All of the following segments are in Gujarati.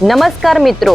નમસ્કાર મિત્રો.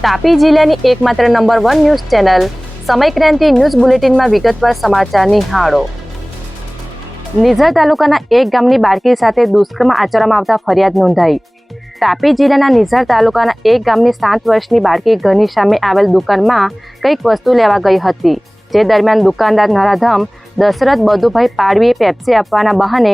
તાપી જિલ્લાની એકમાત્ર number one news channel Samaykranti news બુલેટિનમાં વિગતવાર સમાચાર નિહાળો. નિઝર તાલુકાના એક ગામની બાળકી સાથે દુષ્કર્મ આચરવામાં આવતા ફરિયાદ નોંધાઈ. તાપી જિલ્લાના નિઝર તાલુકાના એક ગામની સાત વર્ષની બાળકી ઘરની સામે આવેલ દુકાનમાં કંઈક વસ્તુ લેવા ગઈ હતી, જે દરમિયાન દુકાનદાર નરાધમ દશરથ બધુભાઈ પાડવીએ પેપ્સી આપવાના બહાને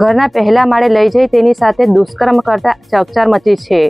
ઘરના પહેલા માળે લઈ જઈ તેની સાથે દુષ્કર્મ કરતા ચકચાર મચી છે.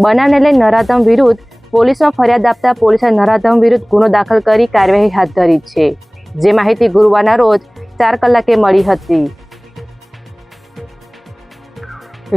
બનાવને લઈ નરાધમ વિરુદ્ધ પોલીસમાં ફરિયાદ આપતા પોલીસે નરાધમ વિરુદ્ધ ગુનો દાખલ કરી કાર્યવાહી હાથ ધરી છે. જે માહિતી ગુરુવારના રોજ ચાર કલાકે મળી હતી.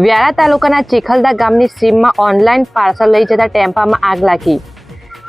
વ્યારા તાલુકાના ચીખલદા ગામની સીમમાં ઓનલાઈન પાર્સલ લઈ જતા ટેમ્પામાં આગ લાગી.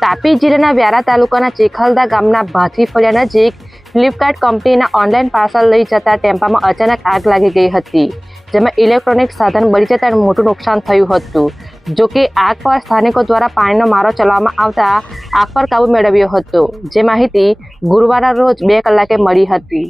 તાપી જિલ્લાના વ્યારા તાલુકાના ચીખલદા ગામના ભાથી ફળિયા નજીક ફ્લિપકાર્ટ કંપનીના ઓનલાઈન પાર્સલ લઈ જતા ટેમ્પામાં અચાનક આગ લાગી ગઈ હતી, જેમાં ઇલેક્ટ્રોનિક સાધન બળી જતા મોટું નુકસાન થયું હતું. જોકે આગ પર સ્થાનિકો દ્વારા પાણીનો મારો ચલાવવામાં આવતા આગ પર કાબુ મેળવ્યો હતો, જે માહિતી ગુરુવારના રોજ બે કલાકે મળી હતી.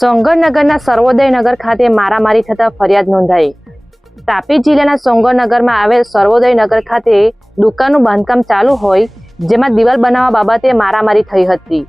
સોંગરનગરના સર્વોદયનગર ખાતે મારામારી થતા ફરિયાદ નોંધાઈ. તાપી જિલ્લાના સોંગરનગરમાં આવેલ સર્વોદયનગર ખાતે દુકાનનું બાંધકામ ચાલુ હોય જેમાં દિવાલ બનાવવા બાબતે મારામારી થઈ હતી.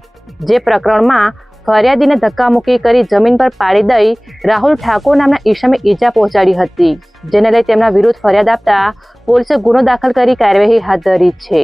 જે પ્રકરણમાં ફરિયાદીને ધક્કામુક્કી કરી જમીન પર પાડી દઈ રાહુલ ઠાકોર નામના ઈશમે ઈજા પહોંચાડી હતી, જેને લઈ તેમના વિરુદ્ધ ફરિયાદ આપતા પોલીસે ગુનો દાખલ કરી કાર્યવાહી હાથ ધરી છે.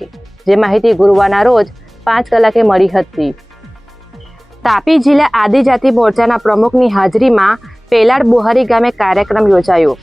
જે માહિતી ગુરુવારના રોજ પાંચ કલાકે મળી હતી. તાપી જિલ્લા આદિજાતિ મોરચાના પ્રમુખની હાજરીમાં પેલાડ બુહારી ગામે કાર્યક્રમ યોજાયો.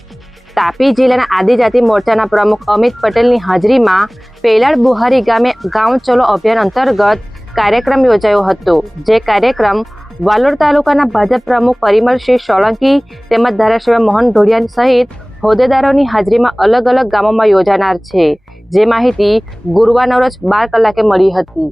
તાપી જિલ્લાના આદિજાતિ મોરચાના પ્રમુખ અમિત પટેલની હાજરીમાં પેલાડ બુહારી ગામે ગાંવ ચલો અભિયાન અંતર્ગત કાર્યક્રમ યોજાયો હતો, જે કાર્યક્રમ વાલોડ તાલુકાના ભાજપ પ્રમુખ પરિમલસિંહ સોલંકી તેમજ ધારાસભ્ય મોહન ઢોડિયા સહિત હોદ્દેદારોની હાજરીમાં અલગ અલગ ગામોમાં યોજાનાર છે. જે માહિતી ગુરુવારના રોજ બાર કલાકે મળી હતી.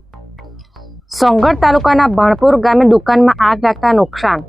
સોંગઢ તાલુકાના ભણપુર ગામે દુકાનમાં આગ લાગતા નુકસાન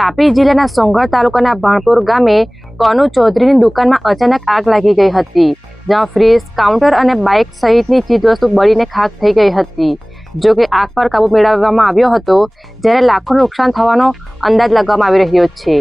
તાપી જિલ્લાના સોંગઢ તાલુકાના ભણપુર ગામે કનુ ચૌધરીની દુકાનમાં અચાનક આગ લાગી ગઈ હતી, જ્યાં ફ્રીજ, કાઉન્ટર અને બાઇક સહિતની ચીજવસ્તુ બળીને ખાક થઈ ગઈ હતી. જો કે આગ પર કાબુ મેળવવામાં આવ્યો હતો, જ્યારે લાખોનું નુકસાન થવાનો અંદાજ લગાવવામાં આવી રહ્યો છે.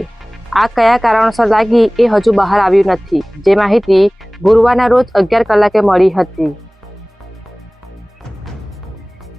આગ કયા કારણોસર લાગી એ હજુ બહાર આવ્યું નથી. જે માહિતી ગુરુવારના રોજ અગિયાર કલાકે મળી હતી.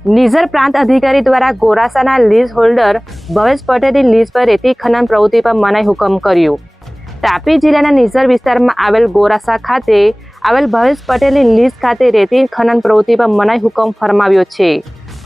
નિઝર પ્રાંત અધિકારી દ્વારા ગોરાસાના લીઝ હોલ્ડર ભવેશ પટેલની લીઝ પર રેતી ખનન પ્રવૃત્તિ પર મનાઈ હુકમ કર્યું. તાપી જિલ્લાના નિઝર વિસ્તારમાં આવેલ ગોરાસા ખાતે આવેલ ભવેશ પટેલની લીઝ ખાતે રેતી ખનન પ્રવૃત્તિ પર મનાઈ હુકમ ફરમાવ્યો છે.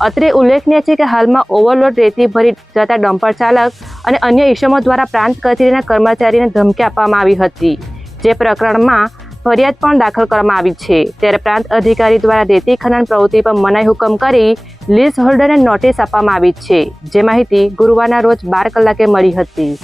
અત્રે ઉલ્લેખનીય છે કે હાલમાં ઓવરલોડ રેતી ભરી જતા ડમ્પર ચાલક અને અન્ય ઇસમો દ્વારા પ્રાંત કચેરીના કર્મચારીને ધમકી આપવામાં આવી હતી. જે પ્રકરણમાં ફરિયાદ પણ દાખલ કરવામાં આવી છે. ત્યારે પ્રાંત અધિકારી દ્વારા રેતી ખનન પ્રવૃત્તિ પર મનાઈ હુકમ કરી લીઝ હોલ્ડરને નોટિસ આપવામાં આવી છે. જે માહિતી ગુરુવારના રોજ બાર કલાકે મળી હતી.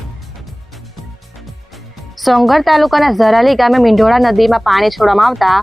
સોંગર તાલુકાના ઝરાલી ગામે મીંઢોળા નદીમાં પાણી છોડવામાં આવતા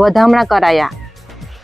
વધામણા કરાયા.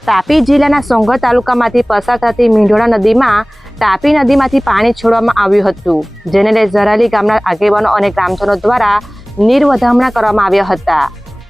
તાપી જિલ્લાના સોંગર તાલુકામાંથી પસાર થતી મીંઢોળા નદીમાં તાપી નદીમાંથી પાણી છોડવામાં આવ્યું હતું, જેને લઈ ઝરાલી ગામના આગેવાનો અને ગ્રામજનો દ્વારા નીર વધામણા કરવામાં આવ્યા હતા.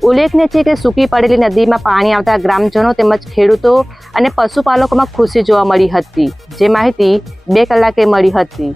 ઉલ્લેખનીય છે કે સૂકી પડેલી નદીમાં પાણી આવતા ગ્રામજનો તેમજ ખેડૂતો અને પશુપાલકોમાં ખુશી જોવા મળી હતી. જે માહિતી બે કલાકે મળી હતી.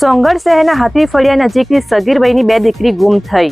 સોંગઢ શહેરના હાથીફળિયા નજીકની સગીરભાઈની બે દીકરી ગુમ થઈ.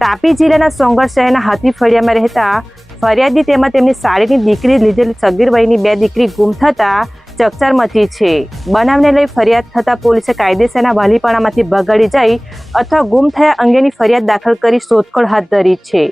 તાપી જિલ્લાના સોંગઢ શહેરના હાથીફળિયામાં રહેતા ફરિયાદી તેમજ તેમની સાડીની દીકરી લીધેલી સગીરભાઈની બે દીકરી ગુમ થતા ચકચાર મચી છે. બનાવને લઈ ફરિયાદ થતા પોલીસે કાયદેસરના વાલીપણામાંથી બગાડી જઈ અથવા ગુમ થયા અંગેની ફરિયાદ દાખલ કરી શોધખોળ હાથ ધરી છે.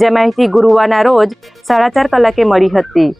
જે માહિતી ગુરુવારના રોજ સાડા ચાર કલાકે મળી હતી.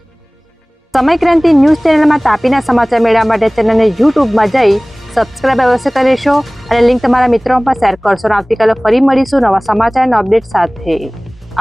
સમયક્રાંતિ ન્યૂઝ ચેનલમાં તાપીના સમાચાર મેળવવા માટે ચેનલને યુટ્યુબમાં જઈ સબસ્ક્રાઇબ અવશ્ય કરીશો અને લિંક તમારા મિત્રો પણ શેર કરશો. આવતીકાલે ફરી મળીશું નવા સમાચાર અને અપડેટ સાથે.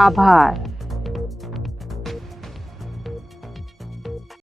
આભાર.